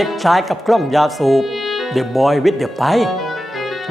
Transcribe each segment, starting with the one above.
เด็กชายกับกล้องยาสูบ The Boy with the Pipe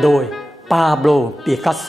โดยปาโบลปิกัสโซ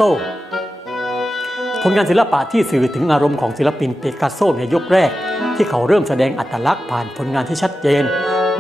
ผลงานศิลปะที่สื่อถึงอารมณ์ของศิลปินเปกัสโซในยุคแรก ที่เขาเริ่มแสดงอัตลักษณ์ผ่านผลงานที่ชัดเจน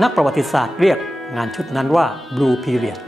นักประวัติศาสตร์เรียกงานชุดนั้นว่า Blue Period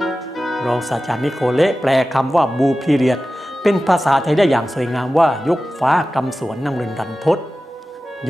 รองศาสตราจารย์นิโคเลแปลคำว่า Blue Period เป็นภาษาไทยได้อย่างสวยงามว่ายุคฟ้ากำสวนน้ำเรินดันทด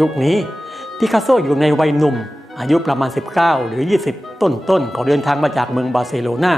ยุคนี้ปิกัสโซอยู่ในวัยหนุ่ม อายุประมาณ 19 หรือ 20 ต้นต้นๆเขาเดินทางมาจากเมืองบาร์เซโลนา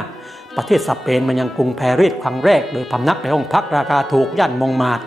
ประเทศสเปนมายังกรุงปารีสครั้งแรก โดยพำนักในห้องพักราคาถูกย่านมงมาด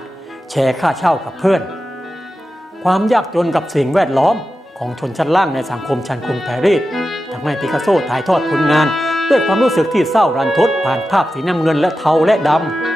แชร์ค่าเช่ากับเพื่อน ความยากจนกับสิ่งแวดล้อมของชนชั้นล่างในสังคมชานกรุงปารีสทำให้ปิกัสโซถ่ายทอดผลงาน ด้วยความรู้สึกที่เศร้ารันทดผ่านภาพสีน้ำเงินและเทาและดำ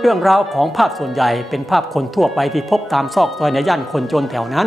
เรื่องราวของภาพส่วนใหญ่เป็นภาพคนทั่วไปที่พบตามซอกซอยในย่านคนจนแถวนั้น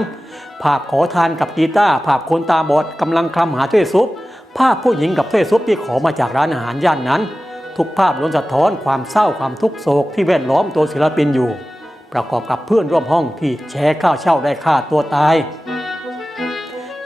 ภาพขอทานกับกีตาร์ภาพคนตาบอดกำลังคลำหาถ้วยซุป ภาพผู้หญิงกับถ้วยซุปที่ขอมาจากร้านอาหารย่านนั้น ทุกภาพล้วนสะท้อนความเศร้าความทุกโศกที่แวดล้อมตัวศิลปินอยู่ ประกอบกับเพื่อนร่วมห้องที่แชร์ค่าเช่าได้ค่าตัวตาย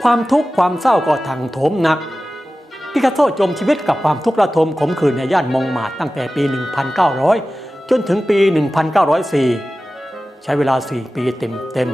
ความทุกข์ความเศร้าก็ถังโถมหนักปิกัสโซจมชีวิตกับความทุกข์ระทมขมขื่นในย่านมองมาตั้งแต่ปี 1900 จนถึงปี 1904 ใช้เวลา 4 ปีเต็ม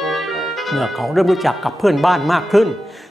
ๆเมื่อเขาเริ่มรู้จักกับเพื่อนบ้านมากขึ้น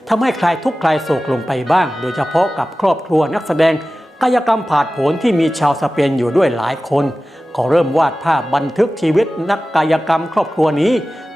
ทำให้คลายทุกข์คลายโศกลงไปบ้าง โดยเฉพาะกับครอบครัวนักแสดงกายกรรมผาดโผนที่มีชาวสเปนอยู่ด้วยหลายคนเขาเริ่มวาดภาพบันทึกชีวิตนักกายกรรมครอบครัวนี้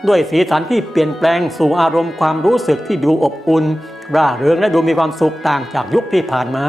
ด้วยสีสันที่เปลี่ยนแปลงสู่อารมณ์ความรู้สึกที่ดูอบอุ่นร่าเริงและดูมีความสุขต่างจากยุคที่ผ่านมา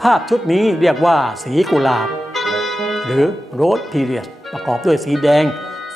ภาพชุดนี้เรียกว่าสีกุหลาบ หรือโรสพีเรียดประกอบด้วยสีแดง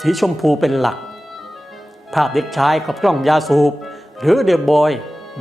สีชมพูเป็นหลัก ภาพเด็กชายกับกล้องยาสูบ หรือเดอะบอย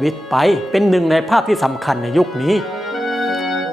วิดไปเป็นหนึ่งในภาพที่สำคัญในยุคนี้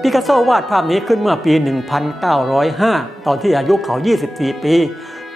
ปิกัสโซวาดภาพนี้ขึ้นเมื่อปี 1905 ตอนที่อายุเขา 24 ปี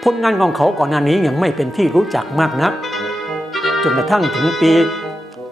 ผลงานของเขาก่อนหน้านี้ยังไม่เป็นที่รู้จักมากนัก จนกระทั่งถึงปี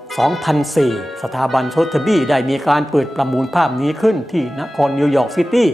2004 สถาบันโชตบี้ได้มีการเปิดประมูลภาพนี้ขึ้นที่นครนิวยอร์กซิตี้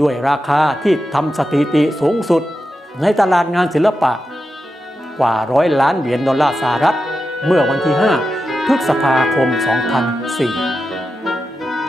ด้วยราคาที่ทำสถิติสูงสุด ในตลาดงานศิลปะ กว่าร้อยล้านเหรียญดอลลาร์สหรัฐ เมื่อวันที่ 5 พฤษภาคม 2004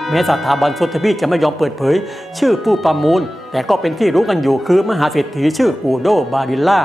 แม้สถาบันโซทบีจะไม่ยอมเปิดเผย ชื่อผู้ประมูล แต่ก็เป็นที่รู้กันอยู่คือมหาเศรษฐีชื่อกูโดบาริล่า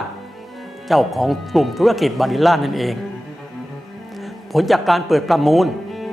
เจ้าของกลุ่มธุรกิจบาริลล่านั่นเอง ผลจากการเปิดประมูล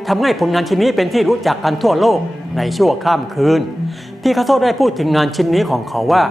ทำให้ผลงานชิ้นนี้เป็นที่รู้จักกันทั่วโลกในชั่วข้ามคืน พี่คาโซได้พูดถึงงานชิ้นนี้ของเขาว่า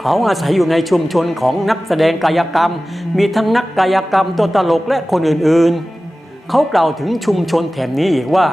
เขาอาศัยอยู่ในชุมชนของนักแสดงกายกรรม มีทั้งนักกายกรรมตัวตลกและคนอื่นๆ เขากล่าวถึงชุมชนแถบนี้อีกว่า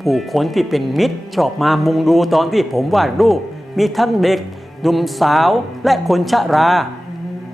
ผู้คนที่เป็นมิตรชอบมามุงดูตอนที่ผมวาดรูป มีทั้งเด็กหนุ่มสาวและคนชรา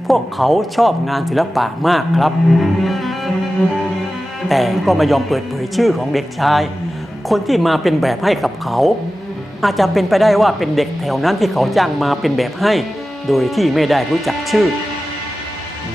พวกเขาชอบงานศิลปะมากครับ แต่ก็ไม่ยอมเปิดเผยชื่อของเด็กชาย คนที่มาเป็นแบบให้กับเขา อาจจะเป็นไปได้ว่าเป็นเด็กแถวนั้นที่เขาจ้างมาเป็นแบบให้ โดยที่ไม่ได้รู้จักชื่อ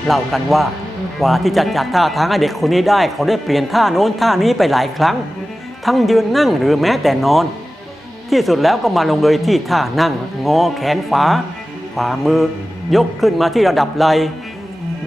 เล่ากันว่ากว่าที่จะจัดท่าทางให้เด็กคนนี้ได้ เขาได้เปลี่ยนท่าโน้นท่านี้ไปหลายครั้ง ทั้งยืนนั่งหรือแม้แต่นอน ที่สุดแล้วก็มาลงเลยที่ท่านั่ง งอแขนฝาขวามือยกขึ้นมาที่ระดับไหล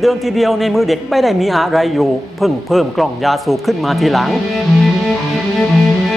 เดิมทีเดียวในมือเด็กไม่ได้มีอะไรอยู่ เพิ่งเพิ่มกล่องยาสูบขึ้นมาทีหลัง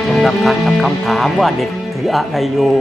สำหรับการกับคำถามว่าเด็กถืออะไรอยู่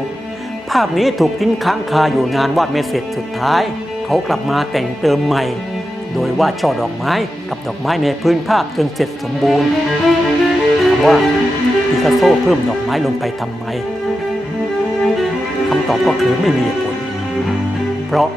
ภาพนี้ถูกทิ้งค้างคาอยู่นานวาดไม่เสร็จสุดท้าย เขากลับมาแต่งเติมใหม่ โดยวาดช่อดอกไม้กับดอกไม้ในพื้นภาพจนเสร็จสมบูรณ์ถามว่าปิกัสโซเพิ่มดอกไม้ลงไปทำไมคำตอบก็คือไม่มีเหตุผล เพราะ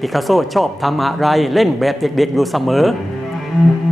ปิกัสโซชอบทำอะไรเล่นแบบเด็กๆอยู่เสมอ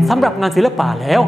สำหรับงานศิลปะแล้ว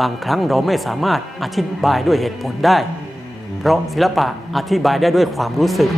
บางครั้งเราไม่สามารถอธิบายด้วยเหตุผลได้ เพราะศิลปะอธิบายได้ด้วยความรู้สึก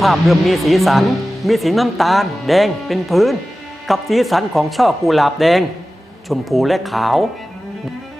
ภาพเริ่มมีสีสัน มีสีน้ำตาล แดงเป็นพื้น กับสีสันของช่อกุหลาบแดง ชมพูและขาว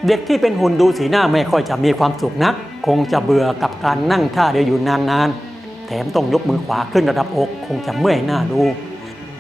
เด็กที่เป็นหุ่นดูสีหน้าไม่ค่อยจะมีความสุขนัก คงจะเบื่อกับการนั่งท่าเดียวอยู่นานๆ แถมต้องยกมือขวาขึ้นระดับอกคงจะเมื่อยหน้าดู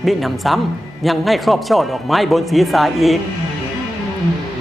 มิหนำซ้ำยังให้ครอบช่อดอกไม้บนศีรษะอีก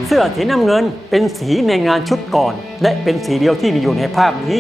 เสื้อสีน้ำเงินเป็นสีในงานชุดก่อน และเป็นสีเดียวที่มีอยู่ในภาพนี้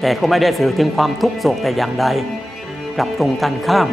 แต่ก็ไม่ได้สื่อถึงความทุกข์โศกแต่อย่างใด กลับตรงกันข้าม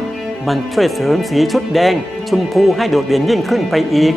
มันช่วยเสริมสีชุดแดง ชมพูให้โดดเด่นยิ่งขึ้นไปอีก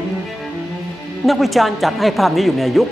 นักวิจารณ์จัดให้ภาพนี้อยู่ในยุค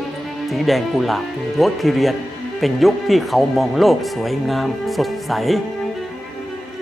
สีแดงกุหลาบหรือโรสพีเรียด เป็นยุคที่เขามองโลกสวยงามสดใส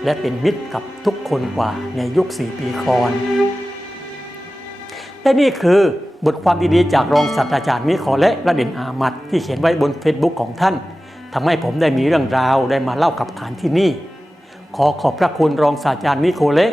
และเป็นมิตรกับทุกคนกว่าในยุคสี่ปีคอนและนี่คือบทความดีๆจากรองศาสตราจารย์มิขอและระเด่นอามัดที่เขียนไว้บนเฟซบุ๊กของท่านทำให้ผมได้มีเรื่องราวได้มาเล่ากับฐานที่นี่ ขอขอบพระคุณรองศาสตราจารย์นิโคเละ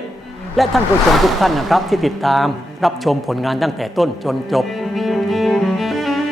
และท่านผู้ชมทุกท่านนะครับ ที่ติดตามรับชมผลงานตั้งแต่ต้นจนจบ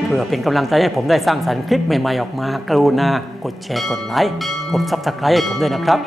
เพื่อเป็นกำลังใจให้ผมได้สร้างสรรค์คลิปใหม่ๆออกมา กรุณากดแชร์กดไลค์กดซับสไครต์ให้ผมด้วยนะครับ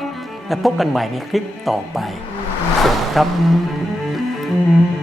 และพบกันใหม่ในคลิปต่อไปสวัสดีครับ